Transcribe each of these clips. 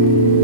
Oh!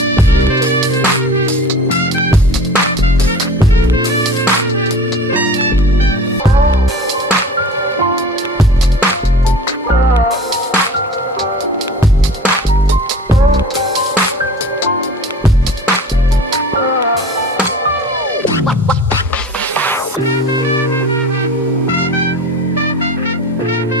What?